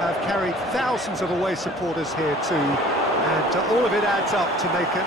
have carried thousands of away supporters here too, and uh, all of it adds up to make a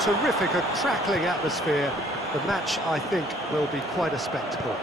terrific, a crackling atmosphere. The match, I think, will be quite a spectacle.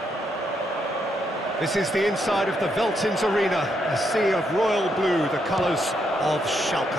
This is the inside of the Veltins Arena, a sea of royal blue, the colours of Schalke.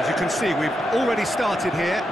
As you can see, we've already started here.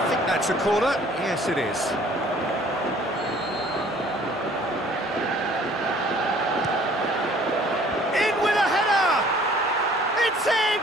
I think that's a corner. Yes, it is. In with a header! It's in!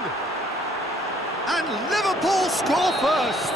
And Liverpool score first!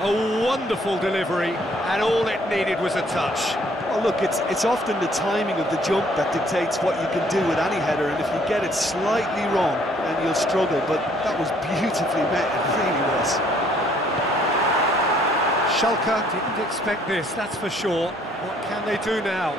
A wonderful delivery, and all it needed was a touch. Well, look, it's it's often the timing of the jump that dictates what you can do with any header, and if you get it slightly wrong, then you'll struggle. But that was beautifully met, it really was. Schalke didn't expect this, that's for sure. What can they do now?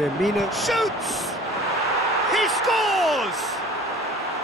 Firmino shoots! He scores!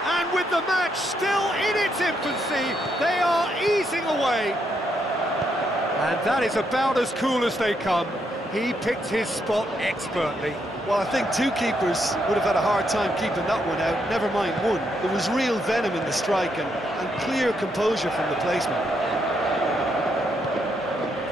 And with the match still in its infancy, they are easing away. And that is about as cool as they come. He picked his spot expertly. Well, I think two keepers would have had a hard time keeping that one out, never mind one. There was real venom in the strike and, and clear composure from the placement.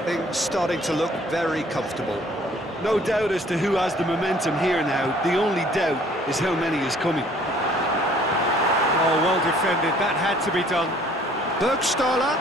Things starting to look very comfortable. No doubt as to who has the momentum here now. The only doubt is how many is coming. Oh, well defended. That had to be done. Burgstaller.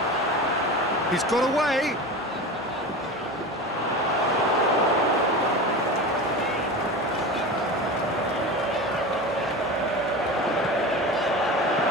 He's got away.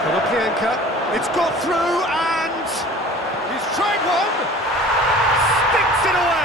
Konoplyanka. It's got through and he's tried one. Sticks it away.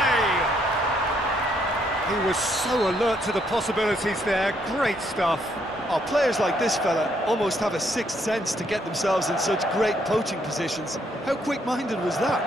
He was so alert to the possibilities there. Great stuff. Oh, players like this fella almost have a sixth sense to get themselves in such great poaching positions. How quick-minded was that?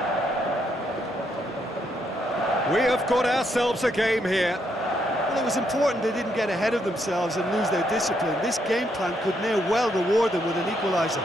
We have got ourselves a game here. Well, it was important they didn't get ahead of themselves and lose their discipline. This game plan could near well reward them with an equaliser.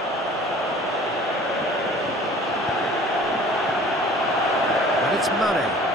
And it's Mane.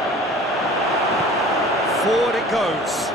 Forward it goes.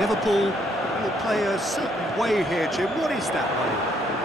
Liverpool will play a certain way here, Jim. What is that way?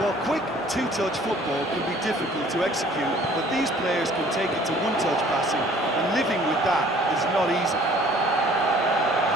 Well, quick two-touch football can be difficult to execute, but these players can take it to one-touch passing, and living with that is not easy.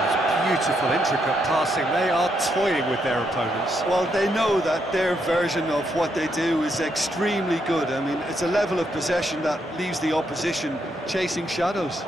It's beautiful, intricate passing. They are toying with their opponents. Well, they know that their version of what they do is extremely good. I mean, it's a level of possession that leaves the opposition chasing shadows.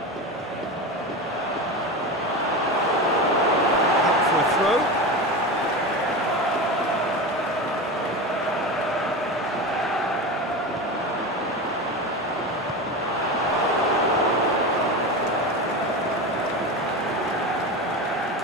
Up for a throw.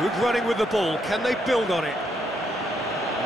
Good running with the ball. Can they build on it?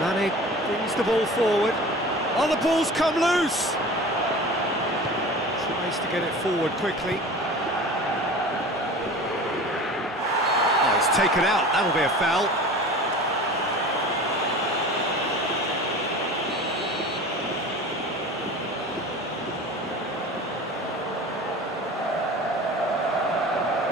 Mane brings the ball forward. Oh, the ball's come loose! Tries to get it forward quickly. Oh, it's taken out. That'll be a foul.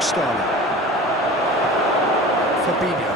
It's Fabinho.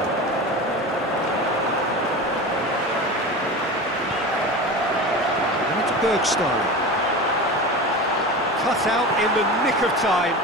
Cut out in the nick of time.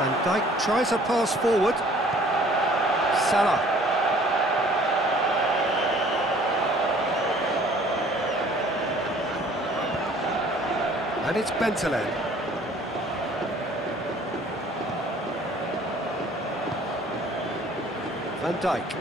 And Dijk tries a pass forward. Salah. And it's Bentaleb. Van Dijk.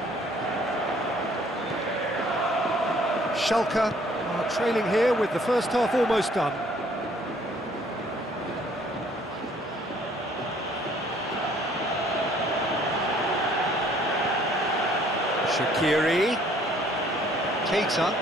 Schalke are trailing here with the first half almost done. Shaqiri. Keita.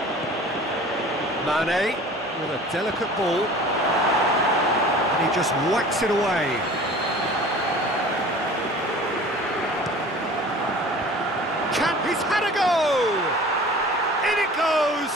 Mane with a delicate ball. And he just whacks it away. Can he's had a go! In it goes!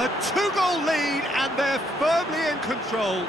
A two-goal lead and they're firmly in control.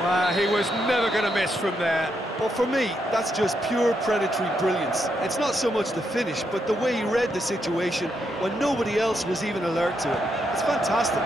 Wow, he was never going to miss from there. But for me, that's just pure predatory brilliance. It's not so much the finish, but the way he read the situation when nobody else was even alert to it. It's fantastic.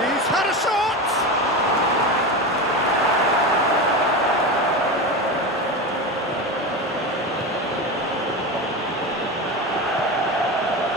He's had a shot!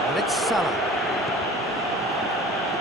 And it's Salah.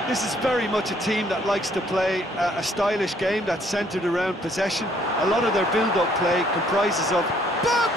This is very much a team that likes to play a, a stylish game that's centred around possession. A lot of their build-up play comprises of But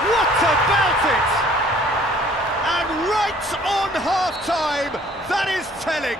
what about it? And right on half-time, that is telling.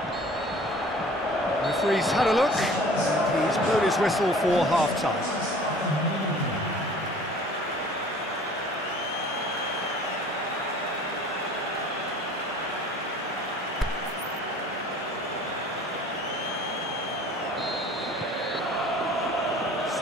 Referee's had a look, and he's blown his whistle for half-time.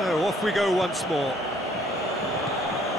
So off we go once more.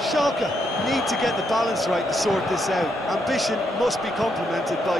Schalke need to get the balance right to sort this out. Ambition must be complemented by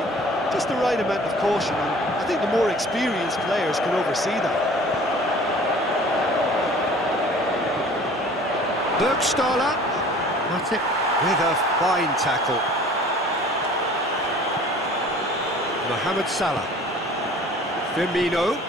just the right amount of caution, and I think the more experienced players can oversee that. Burgstaller, that's it, with a fine tackle. Mohamed Salah. Firmino.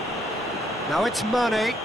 Now it's Mane.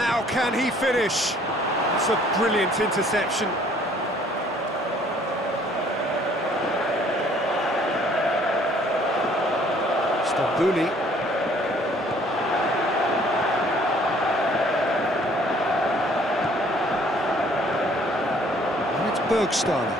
Now can he finish? It's a brilliant interception. Stambouli. And it's Burgstaller.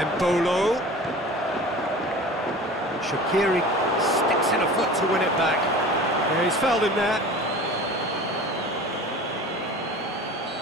Embolo. Shaqiri sticks in a foot to win it back. Yeah, he's fouled him there.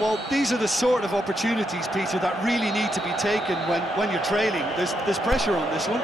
Well, these are the sort of opportunities, Peter, that really need to be taken when, when you're trailing. There's, there's pressure on this one.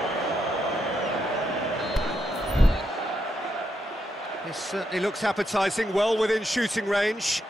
This certainly looks appetising, well within shooting range.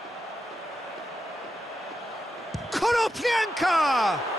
Konoplyanka!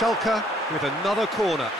Schalke with another corner.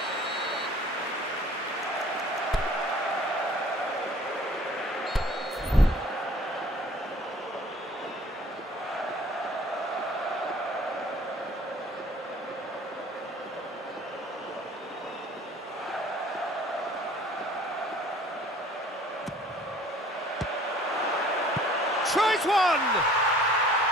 Tries one!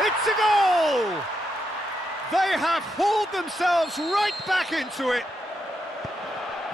It's a goal! They have hauled themselves right back into it.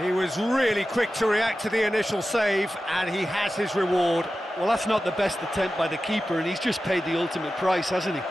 He was really quick to react to the initial save, and he has his reward. Well, that's not the best attempt by the keeper, and he's just paid the ultimate price, hasn't he?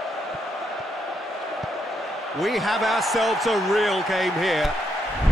We have ourselves a real game here.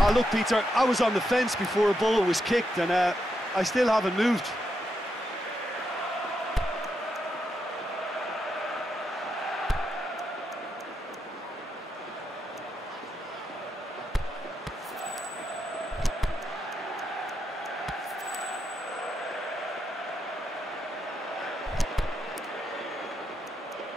Ah, look, Peter, I was on the fence before a ball was kicked, and uh, I still haven't moved.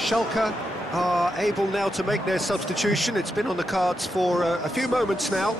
Schalke are able now to make their substitution. It's been on the cards for uh, a few moments now.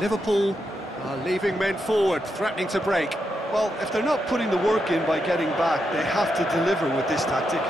Liverpool Are leaving men forward, threatening to break. Well, if they're not putting the work in by getting back, they have to deliver with this tactic.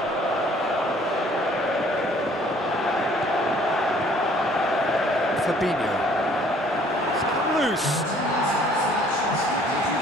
Fabinho. It's come loose.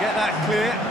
Get that clear.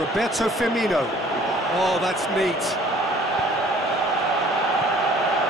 Roberto Firmino. Oh, that's neat.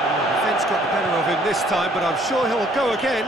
Oh, defence got the better of him this time, but I'm sure he'll go again.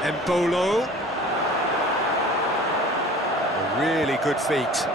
Embolo. A really good feet.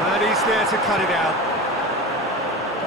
And he's there to cut it out.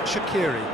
Shaqiri.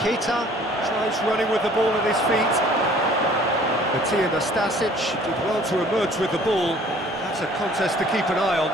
Keita running with the ball at his feet. Matija Nastasic did well to emerge with the ball. That's a contest to keep an eye on.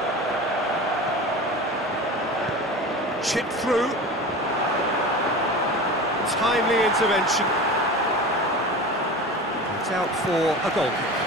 Chip through. Timely intervention. It's out for a goal kick.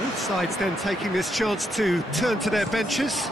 Both sides then taking this chance to turn to their benches.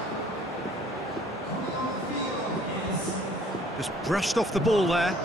Just brushed off the ball there.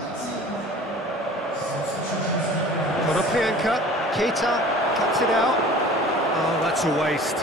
Konoplyanka, Keita cuts it out. Oh, that's a waste.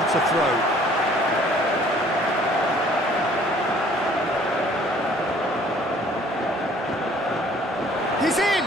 That's a throw. He's in!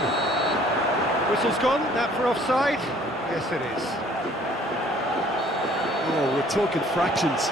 Whistle's gone, that for offside? Yes, it is. Oh, we're talking fractions.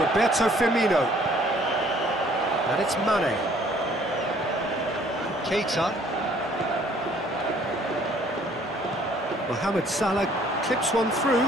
Roberto Firmino. And it's Mane. Keita. Mohamed Salah clips one through.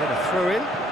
Get a throw in.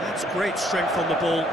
That's great strength on the ball.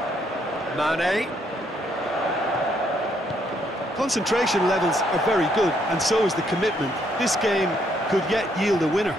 Mane. Concentration levels are very good, and so is the commitment. This game could yet yield a winner.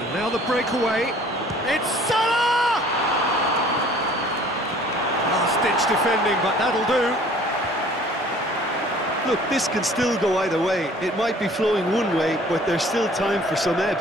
And now the breakaway. It's Salah! Last-ditch defending, but that'll do. Look, this can still go either way. It might be flowing one way, but there's still time for some ebb.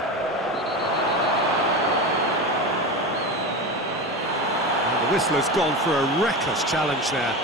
And the whistler's gone for a reckless challenge there.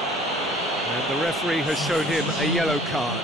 And the referee has shown him a yellow card.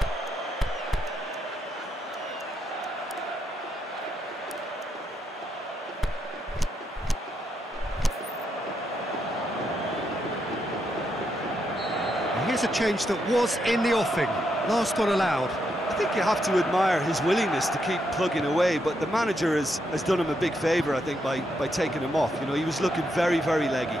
Here's a change that was in the offing. Last one allowed. I think you have to admire his willingness to keep plugging away, but the manager has, has done him a big favour, I think, by, by taking him off. You know, he was looking very, very leggy.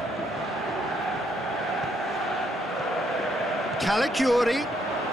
Caligiuri.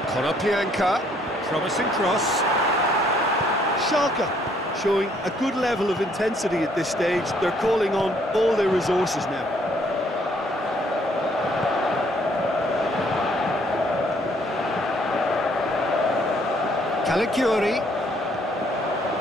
Konoplyanka. Promising cross. Schalke showing a good level of intensity at this stage. They're calling on all their resources now. Caligiuri.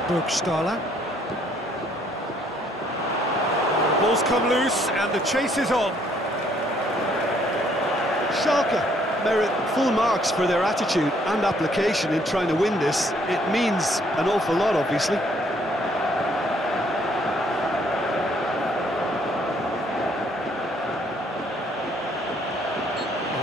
Burgstaller. Ball's come loose and the chase is on. Schalke merit full marks for their attitude and application in trying to win this. It means an awful lot, obviously. Well,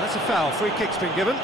that's a foul. Free kick's been given.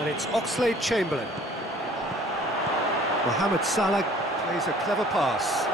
And it's Oxlade Chamberlain. Mohamed Salah plays a clever pass.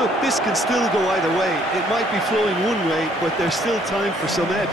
Look, this can still go either way. It might be flowing one way, but there's still time for some ebb.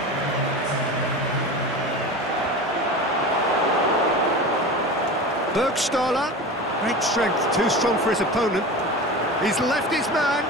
Burgstaller, great strength, too strong for his opponent. He's left his man.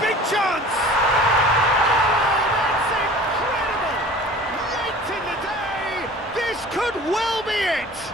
Big chance! Oh, that's incredible! Late in the day, this could well be it!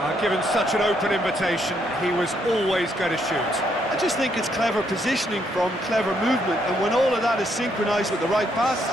Uh, given such an open invitation, he was always going to shoot. I just think it's clever positioning from clever movement, and when all of that is synchronised with the right pass,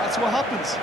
that's what happens.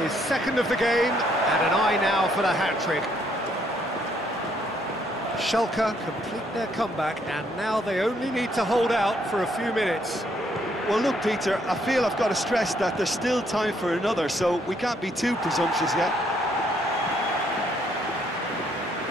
His second of the game, and an eye now for the hat-trick. Schalke complete their comeback, and now they only need to hold out for a few minutes. Well, look, Peter, I feel I've got to stress that there's still time for another, so we can't be too presumptuous yet.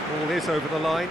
Ball is over the line.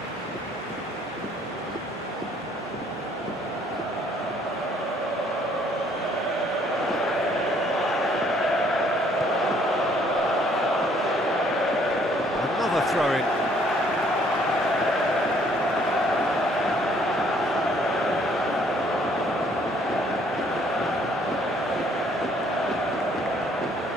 Another throw-in.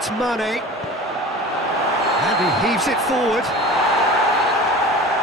It's Mane. And he heaves it forward.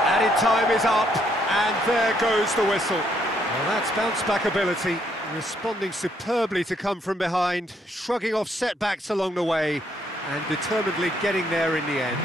Added time is up, and there goes the whistle. Well, that's bounce-back ability, responding superbly to come from behind, shrugging off setbacks along the way, and determinedly getting there in the end.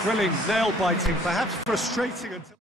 Thrilling, nail-biting, perhaps frustrating until...